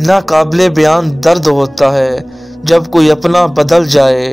नाकाबले बयान दर्द होता है जब कोई अपना बदल जाए।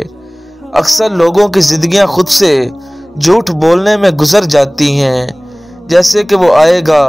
अक्सर लोगों की ज़िंदगियाँ खुद से झूठ बोलने में गुजर जाती हैं। जैसे कि वो आएगा,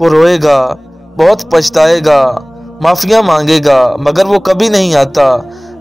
वो रोएगा, बहुत पछताएगा, माफ़िया मांगेगा, मगर वो कभी नहीं आता,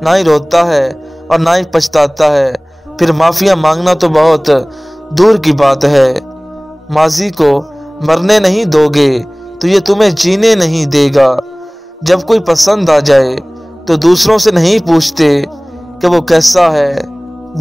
ना ही रोता है और ना ही पछताता है। फिर माफ़िया मांगना तो बहुत दूर की बात है। माजी को मरने नहीं दोगे तो ये तुम्हें जीने नहीं देगा। जब कोई पसंद आ जाए तो दूसरों से नहीं पूछते कि वो कैसा है।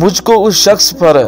मुझको उस शख्स पर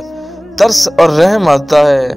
तरस और रहम आता है,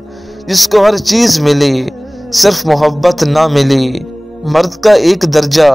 जिसको हर चीज़ मिली, सिर्फ़ मोहब्बत ना मिली। मर्द का एक दर्जा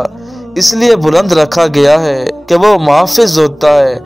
इसलिए बुलंद रखा गया है कि वो मुहाफ़ होता है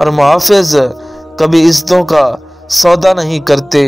और मुहाफ़ कभी इज्जतों का सौदा नहीं करते।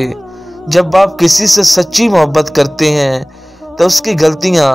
जब आप किसी से सच्ची मोहब्बत करते हैं तो उसकी गलतियाँ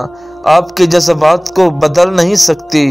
आपके जज्बात को बदल नहीं सकती,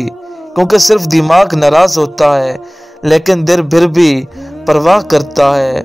क्योंकि सिर्फ़ दिमाग नाराज़ होता है, लेकिन दिल फिर भी परवाह करता है।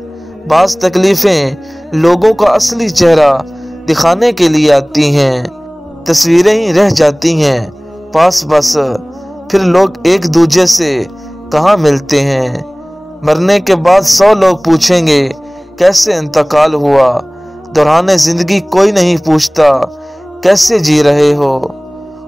बास तकलीफ़ें लोगों का असली चेहरा दिखाने के लिए आती हैं, तस्वीरें ही रह जाती हैं। पास बस फिर लोग एक दूजे से कहाँ मिलते हैं? मरने के बाद सौ लोग पूछेंगे, कैसे इंतकाल हुआ? दौरान ज़िंदगी कोई नहीं पूछता। कैसे जी रहे हो?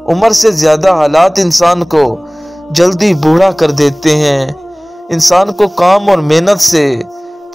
उम्र से ज़्यादा हालात इंसान को जल्दी बूढ़ा कर देते हैं। इंसान को काम और मेहनत से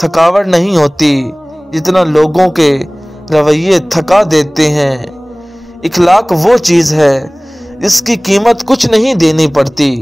थकावट नहीं होती, जितना लोगों के रवैये थका देते हैं। इखलाक वो चीज़ है, इसकी कीमत कुछ नहीं देनी पड़ती।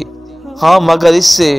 हाँ मगर इससे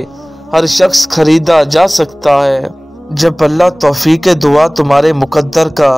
हर शख्स खरीदा जा सकता है। जब अल्लाह तोफ़ी दुआ तुम्हारे मुकद्दर का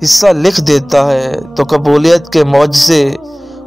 हिस्सा लिख देता है तो कबूलियत के मुआवजे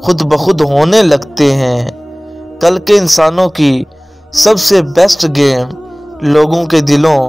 खुद ब खुद होने लगते हैं। कल के इंसानों की सबसे बेस्ट गेम लोगों के दिलों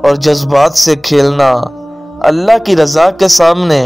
और जज्बात से खेलना। अल्लाह की रज़ा के सामने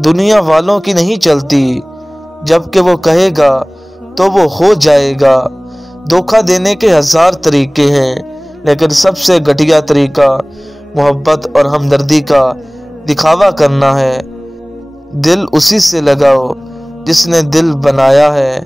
दुनिया वालों की नहीं चलती, जबकि वो कहेगा तो वो हो जाएगा। धोखा देने के हज़ार तरीके हैं, लेकिन सबसे घटिया तरीका मोहब्बत और हमदर्दी का दिखावा करना है। दिल उसी से लगाओ जिसने दिल बनाया है।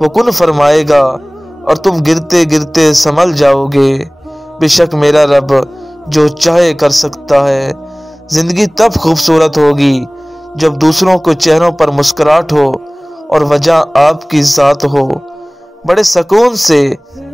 वो कुन फरमाएगा और तुम गिरते गिरते संभल जाओगे। बेशक मेरा रब जो चाहे कर सकता है। ज़िंदगी तब खूबसूरत होगी जब दूसरों के चेहरों पर मुस्कुराहट हो और वजह आपकी ज़ात हो। बड़े सुकून से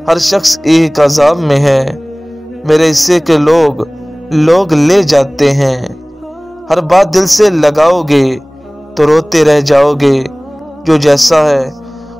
हर शख्स एक अजाब में है। मेरे हिस्से के लोग लोग ले जाते हैं। हर बात दिल से लगाओगे तो रोते रह जाओगे। जो जैसा है,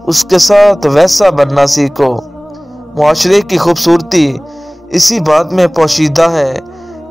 उसके साथ वैसा बनना सीखो। मुआशरे की खूबसूरती इसी बात में पोशीदा है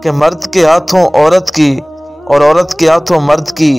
कि मर्द के हाथों औरत की और औरत के हाथों मर्द की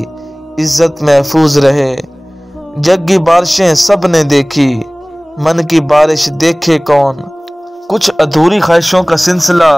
इज़्ज़त महफूज रहे। जग की बारिशें सबने देखी, मन की बारिश देखे कौन। कुछ अधूरी ख्वाहिशों का सिलसिला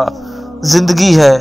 ज़िंदगी है।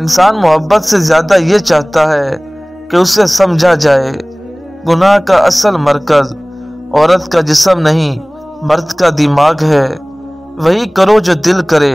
इंसान मोहब्बत से ज़्यादा ये चाहता है कि उसे समझा जाए। गुनाह का असल मरकज औरत का जिसम नहीं, मर्द का दिमाग है। वही करो जो दिल करे,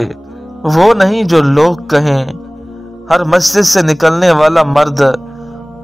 वो नहीं जो लोग कहें। हर मस्जिद से निकलने वाला मर्द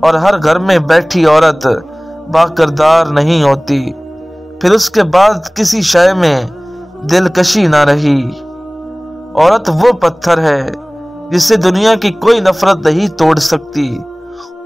और हर घर में बैठी औरत बाकरदार नहीं होती। फिर उसके बाद किसी शय में दिलकशी ना रही। औरत वो पत्थर है जिससे दुनिया की कोई नफरत नहीं तोड़ सकती।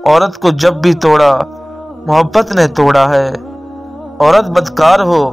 औरत को जब भी तोड़ा, मोहब्बत ने तोड़ा है। औरत बदकार हो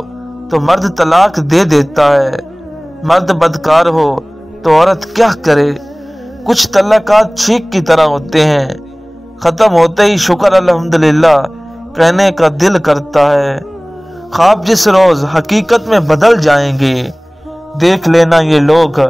तो मर्द तलाक दे देता है। मर्द बदकार हो तो औरत क्या करे? कुछ तलाकात छीक की तरह होते हैं। ख़त्म होते ही शुक्र, अल्हम्दुलिल्लाह, कहने का दिल करता है। ख्वाब जिस रोज़ हकीकत में बदल जाएँगे, देख लेना ये लोग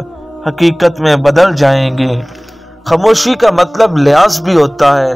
हकीकत में बदल जाएँगे। खामोशी का मतलब लिहाज भी होता है।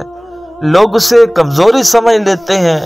लोग उसे कमज़ोरी समझ लेते हैं।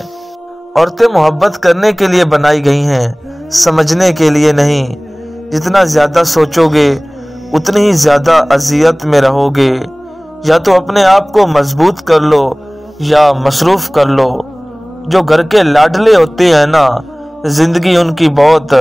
औरतें मोहब्बत करने के लिए बनाई गई हैं, समझने के लिए नहीं। जितना ज़्यादा सोचोगे, उतनी ही ज़्यादा अजियत में रहोगे। या तो अपने आप को मज़बूत कर लो, या मसरूफ कर लो। जो घर के लाडले होते हैं ना, ज़िंदगी उनकी बहुत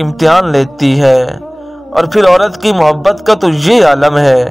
इम्तिहान लेती है। और फिर औरत की मोहब्बत का तो ये आलम है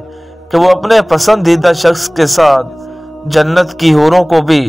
कि वो अपने पसंदीदा शख्स के साथ जन्नत की हूरों को भी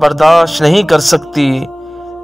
बर्दाश्त नहीं कर सकती।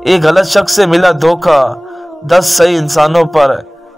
एक गलत शख्स से मिला धोखा, दस सही इंसानों पर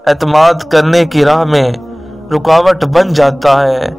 एतमाद करने की राह में रुकावट बन जाता है।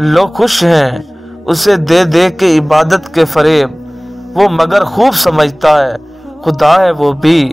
लोग खुश हैं, उसे दे दे के इबादत के फरेब, वो मगर खूब समझता है, खुदा है वो भी।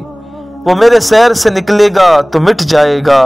वो मेरे सैर से निकलेगा तो मिट जाएगा।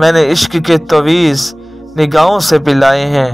मैंने इश्क के तवीज़ निगाहों से पिलाए हैं।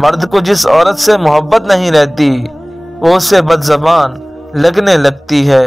मर्द को जिस औरत से मोहब्बत नहीं रहती, वो उसे बदजबान लगने लगती है।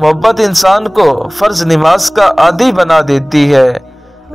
मोहब्बत इंसान को फ़र्ज़ नमाज़ का आदि बना देती है,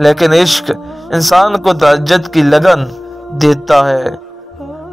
लेकिन इश्क इंसान को तजद की लगन देता है।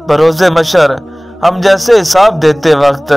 बरोज़ मशर हम जैसे हिसाब देते वक्त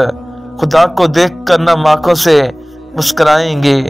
खुदा को देख कर न आँखों से मुस्कराएँगे।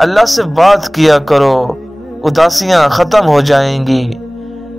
अल्लाह से बात किया करो उदासियाँ ख़त्म हो जाएँगी।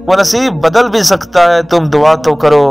वो नसीब बदल भी सकता है, तुम दुआ तो करो,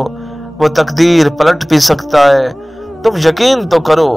वो तकदीर पलट भी सकता है, तुम यकीन तो करो,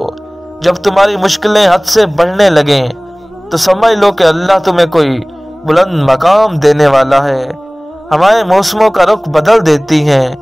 जब तुम्हारी मुश्किलें हद से बढ़ने लगें तो समझ लो कि अल्लाह तुम्हें कोई बुलंद मकाम देने वाला है। हमारे मौसमों का रुख बदल देती हैं,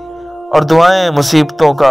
और दुआएँ मुसीबतों का।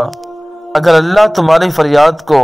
अगर अल्लाह तुम्हारी फरियाद को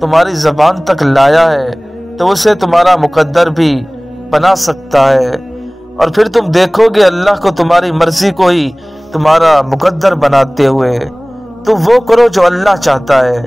तुम्हारी ज़बान तक लाया है तो उसे तुम्हारा मुकद्दर भी बना सकता है। और फिर तुम देखोगे, अल्लाह को तुम्हारी मर्ज़ी को ही तुम्हारा मुकद्दर बनाते हुए। तुम वो करो जो अल्लाह चाहता है।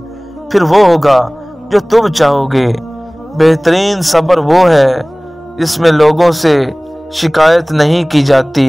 फिर वो होगा जो तुम चाहोगे। बेहतरीन सब्र वो है जिसमें लोगों से शिकायत नहीं की जाती।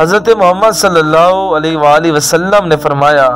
हज़रत मोहम्मद सल्लल्लाहु अलैहि वसल्लम ने फरमाया,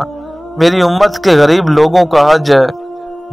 मेरी उम्मत के गरीब लोगों का हज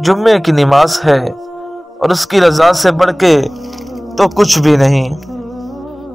जुम्मे की नमाज़ है और उसकी रजा से बढ़ के तो कुछ भी नहीं।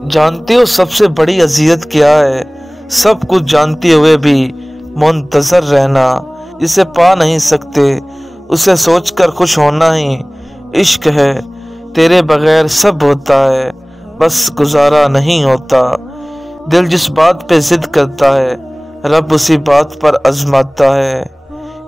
जानते हो सबसे बड़ी अजियत क्या है? सब कुछ जानते हुए भी मुंतजर रहना। इसे पा नहीं सकते। उसे सोचकर खुश होना ही इश्क है। तेरे बगैर सब होता है। बस गुजारा नहीं होता। दिल जिस बात पे जिद करता है, रब उसी बात पर आजमाता है।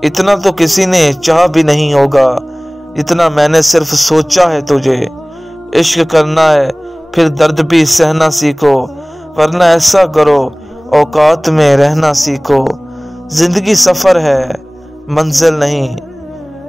इतना तो किसी ने चाह भी नहीं होगा। इतना मैंने सिर्फ़ सोचा है तुझे। इश्क करना है, फिर दर्द भी सहना सीखो, वरना ऐसा करो, औकात में रहना सीखो। ज़िंदगी सफ़र है, मंजिल नहीं,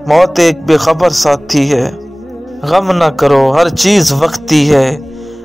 मौत एक बेखबर साथी है। गम ना करो, हर चीज़ वक्ती है।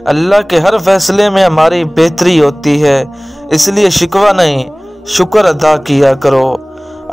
अल्लाह के हर फैसले में हमारी बेहतरी होती है, इसलिए शिकवा नहीं, शुक्र अदा किया करो।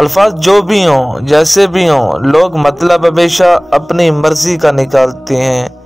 अल्फाज जो भी हों, जैसे भी हों, लोग मतलब हमेशा अपनी मर्ज़ी का निकालते हैं।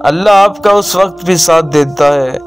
अल्लाह आपका उस वक्त भी साथ देता है,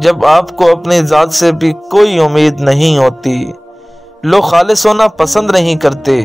जब आपको अपनी ज़ात से भी कोई उम्मीद नहीं होती। लोग खालिश होना पसंद नहीं करते,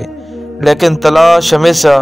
लेकिन तलाश हमेशा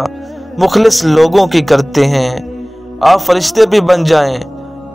मुखलिस लोगों की करते हैं। आप फरिश्ते भी बन जाएँ,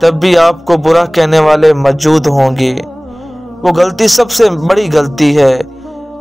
तब भी आपको बुरा कहने वाले मौजूद होंगे। वो गलती सबसे बड़ी गलती है।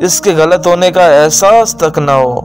इसके गलत होने का एहसास तक ना हो।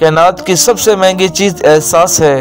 कैनात की सबसे महँगी चीज़ एहसास है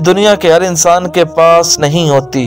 दुनिया के हर इंसान के पास नहीं होती।